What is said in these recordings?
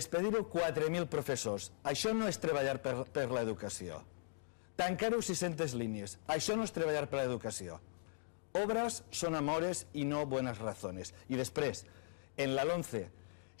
Despedir-ho 4.000 professors. Això no és treballar per, per l'educació. Tancar-ho 600 línies. Això no és treballar per l'educació. Obras son amores i no buenas razones. I després, en la 11,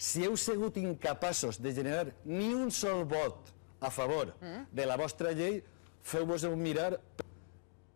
si heu sigut incapaços de generar ni un sol vot a favor de la vostra llei, feu-vos-ho mirar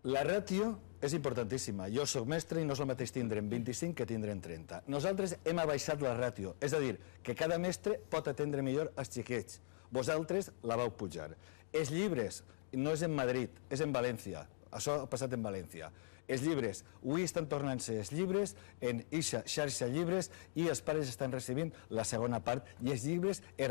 la ràtio és importantíssima. Jo sóc mestre i no és el mateix tindre en 25 que tindre en 30. Nosaltres hem abaixat la ràtio, és a dir, que cada mestre pot atendre millor els xiquets. Vosaltres la vau pujar. Els llibres, no és en Madrid, és en València. Això ha passat en València. Els llibres, avui estan tornant a ser els llibres en ixa xarxa llibres i els pares estan recibint la segona part i els llibres es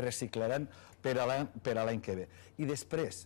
reciclaran per a l'any que ve. I després,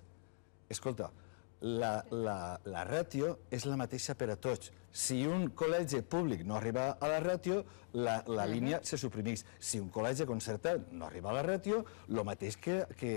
escolta, la, la, la ràtio és la mateixa per a tots. Si un col·legi públic no arriba a la ràtio, la, la línia se suprimeix. Si un col·legi concertat no arriba a la ràtio, el mateix que... que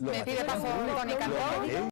lo Me mateix pide que paso Toni Cantó.